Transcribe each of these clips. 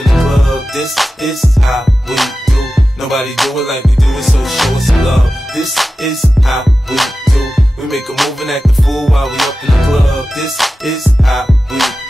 in the club. This is how we do. Nobody do it like we do it, so show us some love. This is how we do. We make a move and act a fool while we up in the club. This is how we do.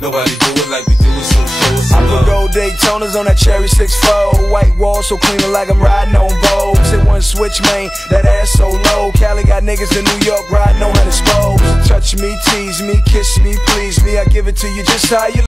Nobody do it like we do it, so show us I some put love. gold Daytonas on that cherry 6-4 White wall so clean like I'm riding on Vogue Hit one switch, man, that ass so low Cali got niggas in New York riding on to spokes Touch me, tease me, kiss me, please me I give it to you just how you